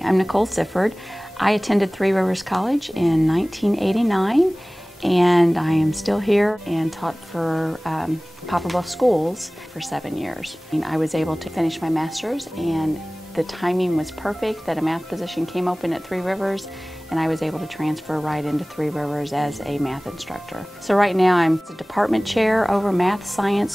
I'm Nicole Sifford. I attended Three Rivers College in 1989 and I am still here and taught for um, Poplar Bluff Schools for seven years. I was able to finish my master's and the timing was perfect that a math position came open at Three Rivers and I was able to transfer right into Three Rivers as a math instructor. So right now I'm the department chair over math, science,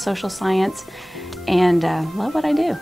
social science, and uh, love what I do.